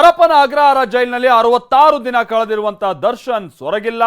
ಪರಪ್ಪನ ಅಗ್ರಹಾರ ಜೈಲಿನಲ್ಲಿ ಅರವತ್ತಾರು ದಿನ ಕಳೆದಿರುವಂತಹ ದರ್ಶನ್ ಸೊರಗಿಲ್ಲ,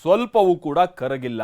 ಸ್ವಲ್ಪವೂ ಕೂಡ ಕರಗಿಲ್ಲ.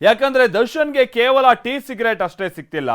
ಯಾಕಂದ್ರೆ ದರ್ಶನ್ಗೆ ಕೇವಲ ಟೀ ಸಿಗರೇಟ್ ಅಷ್ಟೇ ಸಿಗ್ತಿಲ್ಲ,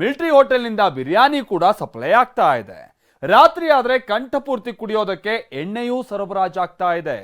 ಮಿಲಿಟರಿ ಹೋಟೆಲ್ನಿಂದ ಬಿರಿಯಾನಿ ಕೂಡ ಸಪ್ಲೈ ಆಗ್ತಾ ಇದೆ. ರಾತ್ರಿ ಆದ್ರೆ ಕಂಠಪೂರ್ತಿ ಕುಡಿಯೋದಕ್ಕೆ ಎಣ್ಣೆಯೂ ಸರಬರಾಜಾಗ್ತಾ ಇದೆ.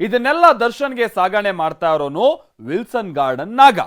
ಇದನ್ನೆಲ್ಲ ದರ್ಶನ್ಗೆ ಸಾಗಣೆ ಮಾಡ್ತಾ ಇರೋನು ವಿಲ್ಸನ್ ಗಾರ್ಡನ್ ನಾಗ.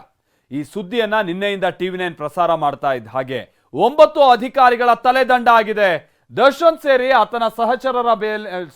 ಈ ಸುದ್ದಿಯನ್ನ ನಿನ್ನೆಯಿಂದ ಟಿವಿ ನೈನ್ ಪ್ರಸಾರ ಮಾಡ್ತಾ ಇದ್ದ ಹಾಗೆ ಒಂಬತ್ತು ಅಧಿಕಾರಿಗಳ ತಲೆದಂಡ ಆಗಿದೆ. ದರ್ಶನ್ ಸೇರಿ ಆತನ ಸಹಚರರ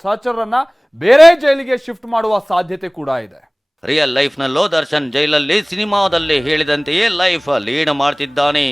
ಸಹಚರರನ್ನ ಬೇರೆ ಜೈಲಿಗೆ ಶಿಫ್ಟ್ ಮಾಡುವ ಸಾಧ್ಯತೆ ಕೂಡ ಇದೆ. ರಿಯಲ್ ಲೈಫ್ನಲ್ಲೂ ದರ್ಶನ್ ಜೈಲಲ್ಲಿ ಸಿನಿಮಾದಲ್ಲಿ ಹೇಳಿದಂತೆಯೇ ಲೈಫ್ ಲೀಡ್ ಮಾಡ್ತಿದ್ದಾನೆ.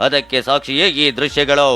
ಅದಕ್ಕೆ ಸಾಕ್ಷಿಯೇ ಈ ದೃಶ್ಯಗಳು.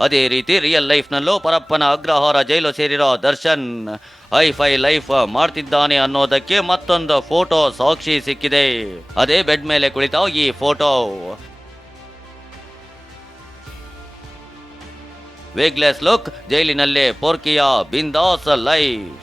ಅದೇ ರೀತಿ ರಿಯಲ್ ಲೈಫ್ನಲ್ಲೂ ಪರಪ್ಪನ ಅಗ್ರಹಾರ ಜೈಲು ಸೇರಿರೋ ದರ್ಶನ್ ಹೈ ಫೈ ಲೈಫ್ ಮಾಡ್ತಿದ್ದಾನೆ ಅನ್ನೋದಕ್ಕೆ ಮತ್ತೊಂದು ಫೋಟೋ ಸಾಕ್ಷಿ ಸಿಕ್ಕಿದೆ. ಅದೇ ಬೆಡ್ ಮೇಲೆ ಕುಳಿತ ಈ ಫೋಟೋ. ವೇಗ್ಲೆಸ್ ಲುಕ್ ಜೈಲಿನಲ್ಲೇ ಪೋರ್ಕಿಯ ಬಿಂದಾಸ್ ಲೈಫ್.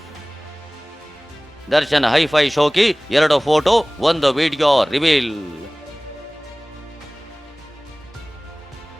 ದರ್ಶನ್ ಹೈಫೈ ಶೋಕಿ, ಎರಡು ಫೋಟೋ, ಒಂದು ವಿಡಿಯೋ ರಿವೀಲ್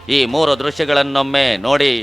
ಈ ಮೂರು ದೃಶ್ಯಗಳನ್ನೊಮ್ಮೆ ನೋಡಿ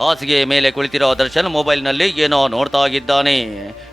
ಹಾಸಿಗೆ ಮೇಲೆ ಕುಳಿತಿರೋ ದರ್ಶನ್ ಮೊಬೈಲ್ನಲ್ಲಿ ಏನೋ ನೋಡ್ತಾ ಇದ್ದಾನೆ.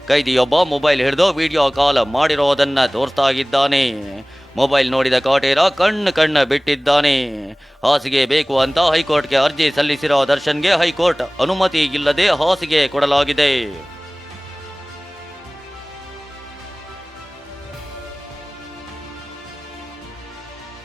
ಕೈದಿಯೊಬ್ಬ ಮೊಬೈಲ್ ಹಿಡಿದು ವಿಡಿಯೋ ಕಾಲ್ ಮಾಡಿರೋದನ್ನ ತೋರಿಸ್ತಾ ಇದ್ದಾನೆ ಮೊಬೈಲ್ ನೋಡಿದ ಕಾಟೇರ ಕಣ್ಣು ಕಣ್ಣು ಬಿಟ್ಟಿದ್ದಾನೆ. ಹಾಸಿಗೆ ಬೇಕು ಅಂತ ಹೈಕೋರ್ಟ್ಗೆ ಅರ್ಜಿ ಸಲ್ಲಿಸಿರೋ ದರ್ಶನ್ಗೆ ಹೈಕೋರ್ಟ್ ಅನುಮತಿ ಇಲ್ಲದೆ ಹಾಸಿಗೆ ಕೊಡಲಾಗಿದೆ.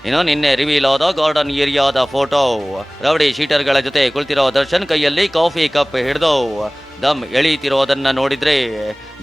ಇನ್ನು ನಿನ್ನೆ ರಿವೀಲ್ ಆದ ಗಾರ್ಡನ್ ಏರಿಯಾದ ಫೋಟೋ ರೌಡಿ ಶೀಟರ್ಗಳ ಜೊತೆ ಕುಳಿತಿರೋ ದರ್ಶನ್ ಕೈಯಲ್ಲಿ ಕಾಫಿ ಕಪ್ ಹಿಡಿದು ದಮ್ ಎಳೀತಿರೋದನ್ನ ನೋಡಿದ್ರೆ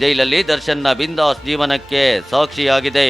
ಜೈಲಲ್ಲಿ ದರ್ಶನ್ನ ಬಿಂದಾಸ್ ಜೀವನಕ್ಕೆ ಸಾಕ್ಷಿಯಾಗಿದೆ.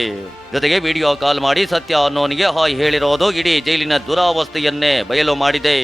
ಜೊತೆಗೆ ವಿಡಿಯೋ ಕಾಲ್ ಮಾಡಿ ಸತ್ಯ ಅನ್ನೋನಿಗೆ ಹಾಯ್ ಹೇಳಿರೋದು ಇಡೀ ಜೈಲಿನ ದುರಾವಸ್ಥೆಯನ್ನೇ ಬಯಲು ಮಾಡಿದೆ.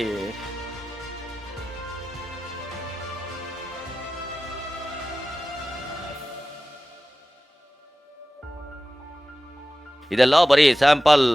ಇದೆಲ್ಲ ಬರೀ ಸ್ಯಾಂಪಲ್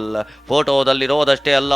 ಫೋಟೋದಲ್ಲಿರೋದಷ್ಟೇ ಅಲ್ಲ.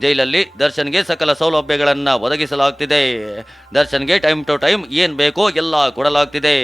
ಜೈಲಲ್ಲಿ ದರ್ಶನ್ಗೆ ಸಕಲ ಸೌಲಭ್ಯಗಳನ್ನು ಒದಗಿಸಲಾಗ್ತಿದೆ. ದರ್ಶನ್ಗೆ ಟೈಮ್ ಟು ಟೈಮ್ ಏನು ಬೇಕೋ ಎಲ್ಲ ಕೊಡಲಾಗ್ತಿದೆ.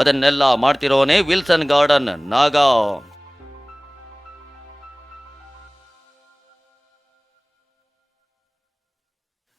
ಅದನ್ನೆಲ್ಲ ಮಾಡ್ತಿರೋನೇ ವಿಲ್ಸನ್ ಗಾರ್ಡನ್, ನಾಗ.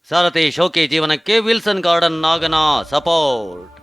ಸಾರಥಿ ಶೋಕಿ ಜೀವನಕ್ಕೆ ವಿಲ್ಸನ್ ಗಾರ್ಡನ್ ನಾಗನ ಸಪೋರ್ಟ್.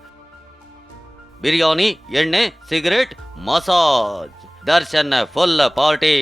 ಬಿರಿಯಾನಿ, ಎಣ್ಣೆ, cigarette, massage. Darshan full party.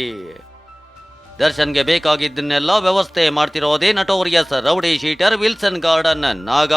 ದರ್ಶನ್ಗೆ ಬೇಕಾಗಿದ್ದನ್ನೆಲ್ಲ ವ್ಯವಸ್ಥೆ ಮಾಡ್ತಿರೋದೇ notorious, rowdy sheeter, Wilson garden, Naga.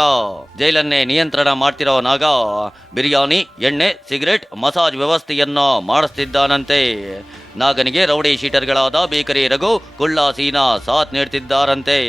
ಜೈಲನ್ನೇ ನಿಯಂತ್ರಣ ಮಾಡ್ತಿರೋ ನಾಗ, ಬಿರಿಯಾನಿ, ಎಣ್ಣೆ, ಸಿಗರೇಟ್, ಮಸಾಜ್ ವ್ಯವಸ್ಥೆಯನ್ನು ಮಾಡಿಸ್ತಿದ್ದಾನಂತೆ. ನಾಗನಿಗೆ ರೌಡಿ ಶೀಟರ್ಗಳಾದ ಬೇಕರಿ ರಘು ಕುಳ್ಳ ಸೀನಾ ಸಾಥ್ ನೀಡ್ತಿದ್ದಾರಂತೆ.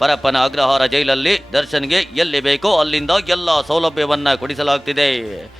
ಪರಪ್ಪನ ಅಗ್ರಹಾರ ಜೈಲಲ್ಲಿ ದರ್ಶನ್ಗೆ ಎಲ್ಲಿ ಬೇಕೋ ಅಲ್ಲಿಂದ ಎಲ್ಲ ಸೌಲಭ್ಯವನ್ನ ಕೊಡಿಸಲಾಗ್ತಿದೆ.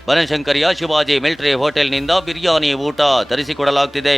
ಬನಶಂಕರಿಯ ಶಿವಾಜಿ ಮಿಲಿಟರಿ ಹೋಟೆಲ್ನಿಂದ ಬಿರಿಯಾನಿ ಊಟ ತರಿಸಿಕೊಡಲಾಗ್ತಿದೆ.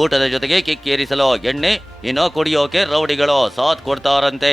ಊಟದ ಜೊತೆಗೆ ಕಿಕ್ಕೇರಿಸಲು ಎಣ್ಣೆ, ಇನ್ನು ಕುಡಿಯೋಕೆ ರೌಡಿಗಳು ಸಾಥ್ ಕೊಡ್ತಾರಂತೆ.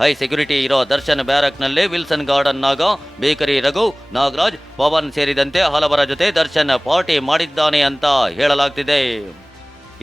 ಹೈ ಸೆಕ್ಯೂರಿಟಿ ಇರೋ ದರ್ಶನ್ ಬ್ಯಾರಕ್ನಲ್ಲಿ ವಿಲ್ಸನ್ ಗಾರ್ಡನ್ನಾಗ ಬೇಕರಿ ರಘು, ನಾಗರಾಜ್, ಪವನ್ ಸೇರಿದಂತೆ ಹಲವರ ಜೊತೆ ದರ್ಶನ್ ಪಾರ್ಟಿ ಮಾಡಿದ್ದಾನೆ ಅಂತ ಹೇಳಲಾಗ್ತಿದೆ.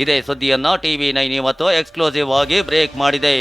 ಇದೇ ಸುದ್ದಿಯನ್ನ ಟಿವಿ ನೈನ್ ಇವತ್ತು ಎಕ್ಸ್ಕ್ಲೂಸಿವ್ ಆಗಿ ಬ್ರೇಕ್ ಮಾಡಿದೆ.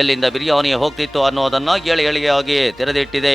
ಎಲ್ಲಿಂದ ಬಿರಿಯಾನಿ ಹೋಗ್ತಿತ್ತು ಅನ್ನೋದನ್ನ ಎಳೆ ಎಳೆಯಾಗಿ ತೆರೆದಿಟ್ಟಿದೆ.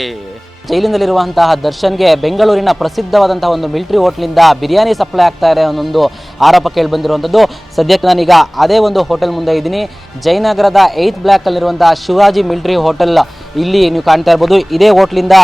ಜೈಲಿನಲ್ಲಿರುವಂತಹ ದರ್ಶನ್ಗೆ ಬೆಂಗಳೂರಿನ ಪ್ರಸಿದ್ಧವಾದಂತಹ ಒಂದು ಮಿಲಿಟರಿ ಹೋಟ್ಲಿಂದ ಬಿರಿಯಾನಿ ಸಪ್ಲೈ ಆಗ್ತಾ ಇದೆ ಅನ್ನೊಂದು ಆರೋಪ ಕೇಳಿ ಬಂದಿರುವಂಥದ್ದು. ಸದ್ಯಕ್ಕೆ ನಾನೀಗ ಅದೇ ಒಂದು ಹೋಟೆಲ್ ಮುಂದೆ ಇದ್ದೀನಿ. ಜಯನಗರದ ಏಯ್ತ್ ಬ್ಲಾಕಲ್ಲಿರುವಂತಹ ಶಿವಾಜಿ ಮಿಲಿಟರಿ ಹೋಟೆಲ್ ಇಲ್ಲಿ ನೀವು ಕಾಣ್ತಾ ಇರ್ಬೋದು. ಇದೇ ಹೋಟ್ಲಿಂದ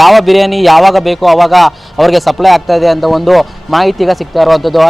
ಯಾವ ಬಿರಿಯಾನಿ ಯಾವಾಗ ಬೇಕೋ ಆವಾಗ ಅವರಿಗೆ ಸಪ್ಲೈ ಆಗ್ತಾ ಇದೆ ಅಂತ ಒಂದು ಮಾಹಿತಿಗ ಸಿಗ್ತಾ ಇರುವಂಥದ್ದು.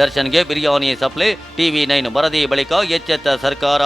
ದರ್ಶನ್ಗೆ ಬಿರಿಯಾನಿ ಸಪ್ಲೈ, ಟಿವಿ ನೈನ್ ವರದಿ ಬಳಿಕ ಎಚ್ಚೆತ್ತ ಸರ್ಕಾರ.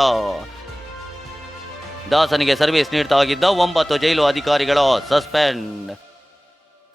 ದಾಸನಿಗೆ ಸರ್ವಿಸ್ ನೀಡ್ತಾ ಇದ್ದ ಒಂಬತ್ತು ಜೈಲು ಅಧಿಕಾರಿಗಳ ಸಸ್ಪೆಂಡ್.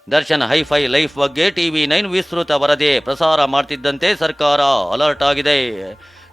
ದರ್ಶನ್ ಹೈಫೈ ಲೈಫ್ ಬಗ್ಗೆ ಟಿವಿ ನೈನ್ ವಿಸ್ತೃತ ವರದಿ ಪ್ರಸಾರ ಮಾಡ್ತಿದ್ದಂತೆ ಸರ್ಕಾರ ಅಲರ್ಟ್ ಆಗಿದೆ.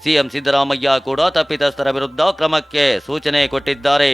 ಸಿಎಂ ಸಿದ್ದರಾಮಯ್ಯ ಕೂಡ ತಪ್ಪಿತಸ್ಥರ ವಿರುದ್ಧ ಕ್ರಮಕ್ಕೆ ಸೂಚನೆ ಕೊಟ್ಟಿದ್ದಾರೆ.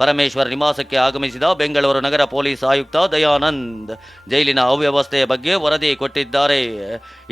ಪರಮೇಶ್ವರ್ ನಿವಾಸಕ್ಕೆ ಆಗಮಿಸಿದ ಬೆಂಗಳೂರು ನಗರ ಪೊಲೀಸ್ ಆಯುಕ್ತ ದಯಾನಂದ್ ಜೈಲಿನ ಅವ್ಯವಸ್ಥೆಯ ಬಗ್ಗೆ ವರದಿ ಕೊಟ್ಟಿದ್ದಾರೆ.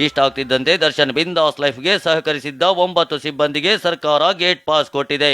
ಇಷ್ಟಾಗ್ತಿದ್ದಂತೆ ದರ್ಶನ್ ಬಿಂದಾಸ್ ಲೈಫ್ಗೆ ಸಹಕರಿಸಿದ್ದ ಒಂಬತ್ತು ಸಿಬ್ಬಂದಿಗೆ ಸರ್ಕಾರ ಗೇಟ್ ಪಾಸ್ ಕೊಟ್ಟಿದೆ.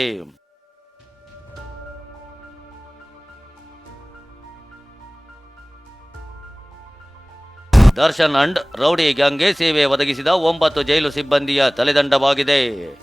ದರ್ಶನ್ ಅಂಡ್ ರೌಡಿ ಗ್ಯಾಂಗ್ಗೆ ಸೇವೆ ಒದಗಿಸಿದ ಒಂಬತ್ತು ಜೈಲು ಸಿಬ್ಬಂದಿಯ ತಲೆದಂಡವಾಗಿದೆ.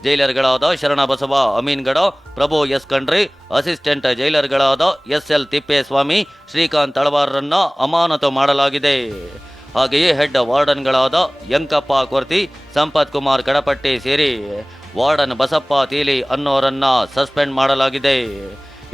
ಜೈಲರ್ಗಳಾದ ಶರಣ ಬಸವ ಅಮೀನ್ಗಡ ಪ್ರಭು ಎಸ್ ಖಂಡ್ರಿ, ಅಸಿಸ್ಟೆಂಟ್ ಜೈಲರ್ಗಳಾದ ಎಸ್ ಎಲ್ ತಿಪ್ಪೇಸ್ವಾಮಿ, ಶ್ರೀಕಾಂತ್ ತಳವಾರರನ್ನ ಅಮಾನತು ಮಾಡಲಾಗಿದೆ. ಹಾಗೆಯೇ ಹೆಡ್ ವಾರ್ಡನ್ಗಳಾದ ಯಂಕಪ್ಪ ಕೊರ್ತಿ, ಸಂಪತ್ ಕುಮಾರ್ ಕಡಪಟ್ಟಿ ಸೇರಿ ವಾರ್ಡನ್ ಬಸಪ್ಪ ತೀಲಿ ಅನ್ನೋರನ್ನ ಸಸ್ಪೆಂಡ್ ಮಾಡಲಾಗಿದೆ.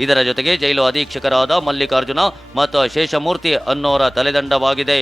ಇದರ ಜೊತೆಗೆ ಜೈಲು ಅಧೀಕ್ಷಕರಾದ ಮಲ್ಲಿಕಾರ್ಜುನ ಮತ್ತು ಶೇಷಮೂರ್ತಿ ಅನ್ನೋರ ತಲೆದಂಡವಾಗಿದೆ.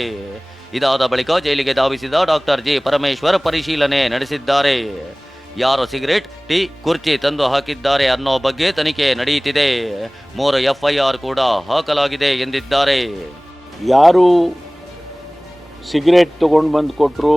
ಇದಾದ ಬಳಿಕ ಜೈಲಿಗೆ ಧಾವಿಸಿದ ಡಾಕ್ಟರ್ ಜಿ ಪರಮೇಶ್ವರ್ ಪರಿಶೀಲನೆ ನಡೆಸಿದ್ದಾರೆ. ಯಾರು ಸಿಗರೇಟ್, ಟೀ, ಕುರ್ಚಿ ತಂದು ಹಾಕಿದ್ದಾರೆ ಅನ್ನೋ ಬಗ್ಗೆ ತನಿಖೆ ನಡೆಯುತ್ತಿದೆ. ಮೂರು ಎಫ್ಐಆರ್ ಕೂಡ ಹಾಕಲಾಗಿದೆ ಎಂದಿದ್ದಾರೆ. ಯಾರು ಸಿಗರೇಟ್ ತೊಗೊಂಡು ಬಂದು ಕೊಟ್ಟರು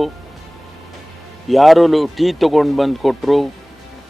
ಯಾರು ಟೀ ತೊಗೊಂಡು ಬಂದು ಕೊಟ್ಟರು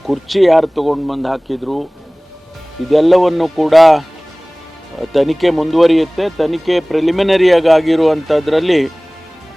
ಕುರ್ಚಿ ಯಾರು ತಗೊಂಡು ಬಂದು ಹಾಕಿದರು, ಇದೆಲ್ಲವನ್ನು ಕೂಡ ತನಿಖೆ ಮುಂದುವರಿಯುತ್ತೆ. ತನಿಖೆ ಪ್ರಿಲಿಮಿನರಿಯಾಗಿ ಆಗಿರುವಂಥದ್ರಲ್ಲಿ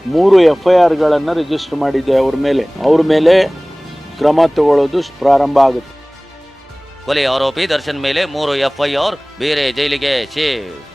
ಮೂರು ಎಫ್ ಐ ಆರ್ಗಳನ್ನು ರಿಜಿಸ್ಟರ್ ಮಾಡಿದೆ ಅವ್ರ ಮೇಲೆ. ಅವ್ರ ಮೇಲೆ ಕ್ರಮ ತಗೊಳ್ಳೋದು ಪ್ರಾರಂಭ ಆಗುತ್ತೆ. ಕೊಲೆ ಆರೋಪಿ ದರ್ಶನ್ ಮೇಲೆ ಮೂರು ಎಫ್ಐಆರ್ ಬೇರೆ ಜೈಲಿಗೆ ಶಿಫ್ಟ್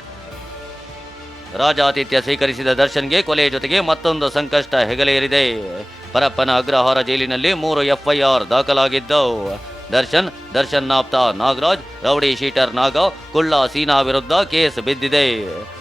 ರಾಜಾತಿಥ್ಯ ಸ್ವೀಕರಿಸಿದ ದರ್ಶನ್ಗೆ ಕೊಲೆ ಜೊತೆಗೆ ಮತ್ತೊಂದು ಸಂಕಷ್ಟ ಹೆಗಲೇರಿದೆ. ಪರಪ್ಪನ ಅಗ್ರಹಾರ ಜೈಲಿನಲ್ಲಿ ಮೂರು ಎಫ್ಐಆರ್ ದಾಖಲಾಗಿದ್ದವು. ದರ್ಶನ್ ದರ್ಶನ್ ನಾಪ್ತ ನಾಗರಾಜ್ ರೌಡಿ ಶೀಟರ್ ನಾಗ ಕುಳ್ಳ ಸೀನಾ ವಿರುದ್ಧ ಕೇಸ್ ಬಿದ್ದಿದೆ.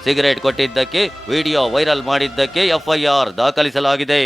ಸಿಗರೇಟ್ ಕೊಟ್ಟಿದ್ದಕ್ಕೆ ವಿಡಿಯೋ ವೈರಲ್ ಮಾಡಿದ್ದಕ್ಕೆ ಎಫ್ಐಆರ್ ದಾಖಲಿಸಲಾಗಿದೆ.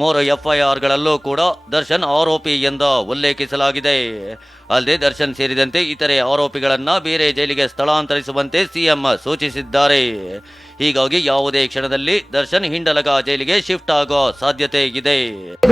ಮೂರು ಎಫ್ಐಆರ್ಗಳಲ್ಲೂ ಕೂಡ ದರ್ಶನ್ ಆರೋಪಿ ಎಂದು ಉಲ್ಲೇಖಿಸಲಾಗಿದೆ. ಅಲ್ಲದೆ ದರ್ಶನ್ ಸೇರಿದಂತೆ ಇತರೆ ಆರೋಪಿಗಳನ್ನ ಬೇರೆ ಜೈಲಿಗೆ ಸ್ಥಳಾಂತರಿಸುವಂತೆ ಸಿಎಂ ಸೂಚಿಸಿದ್ದಾರೆ. ಹೀಗಾಗಿ ಯಾವುದೇ ಕ್ಷಣದಲ್ಲಿ ದರ್ಶನ್ ಹಿಂಡಲಗ ಜೈಲಿಗೆ ಶಿಫ್ಟ್ ಆಗೋ ಸಾಧ್ಯತೆ ಇದೆ.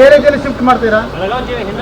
ಬೇರೆ ಜೈಲಿಗೆ ಶಿಫ್ಟ್ ಮಾಡ್ತೀರಾ?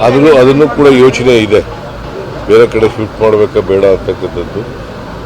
ಅದನ್ನು ಅದನ್ನು ಕೂಡ ಯೋಚನೆ ಇದೆ. ಬೇರೆ ಕಡೆ ಶಿಫ್ಟ್ ಮಾಡಬೇಕಾ ಬೇಡ ಅಂತಕ್ಕಂಥದ್ದು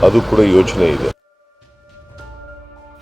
ಅದು ಕೂಡ ಯೋಚನೆ ಇದೆ.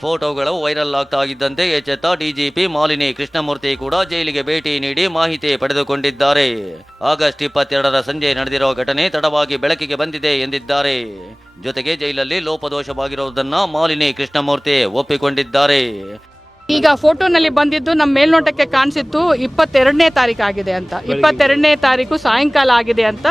ಫೋಟೋಗಳು ವೈರಲ್ ಆಗ್ತಾ ಇದ್ದಂತೆ ಎಚ್ಚೆತ್ತ ಡಿಜಿಪಿ ಮಾಲಿನಿ ಕೃಷ್ಣಮೂರ್ತಿ ಕೂಡ ಜೈಲಿಗೆ ಭೇಟಿ ನೀಡಿ ಮಾಹಿತಿ ಪಡೆದುಕೊಂಡಿದ್ದಾರೆ. ಆಗಸ್ಟ್ ಇಪ್ಪತ್ತೆರಡರ ಸಂಜೆ ನಡೆದಿರೋ ಘಟನೆ ತಡವಾಗಿ ಬೆಳಕಿಗೆ ಬಂದಿದೆ ಎಂದಿದ್ದಾರೆ. ಜೊತೆಗೆ ಜೈಲಲ್ಲಿ ಲೋಪದೋಷವಾಗಿರುವುದನ್ನ ಮಾಲಿನಿ ಕೃಷ್ಣಮೂರ್ತಿ ಒಪ್ಪಿಕೊಂಡಿದ್ದಾರೆ. ಈಗ ಫೋಟೋನಲ್ಲಿ ಬಂದಿದ್ದು ನಮ್ಮ ಮೇಲ್ನೋಟಕ್ಕೆ ಕಾಣಿಸಿತ್ತು ಇಪ್ಪತ್ತೆರಡನೇ ತಾರೀಕು ಆಗಿದೆ ಅಂತ. ಇಪ್ಪತ್ತೆರಡನೇ ತಾರೀಕು ಸಾಯಂಕಾಲ ಆಗಿದೆ ಅಂತ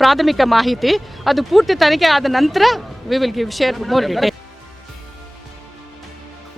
ಪ್ರಾಥಮಿಕ ಮಾಹಿತಿ. ಅದು ಪೂರ್ತಿ ತನಿಖೆ ಆದ ನಂತರ we will give share more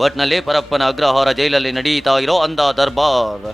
ಒಟ್ನಲ್ಲಿ ಪರಪ್ಪನ ಅಗ್ರಹಾರ ಜೈಲಲ್ಲಿ ನಡೆಯುತ್ತಾ ಇರೋ ಅಂದ ದರ್ಬಾರ್.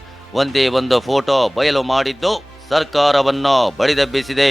ಒಂದೇ ಒಂದು ಫೋಟೋ ಬಯಲು ಮಾಡಿದ್ದು ಸರ್ಕಾರವನ್ನು ಬಡಿದೆಬ್ಬಿಸಿದೆ.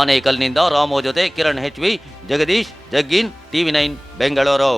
ಆನೇಕಲ್ನಿಂದ ರಾಮು ಜೊತೆ ಕಿರಣ್ ಹೆಚ್ ವಿ, ಜಗದೀಶ್ ಜಗ್ಗಿನ್ ಟಿವಿ ನೈನ್, ಬೆಂಗಳೂರು.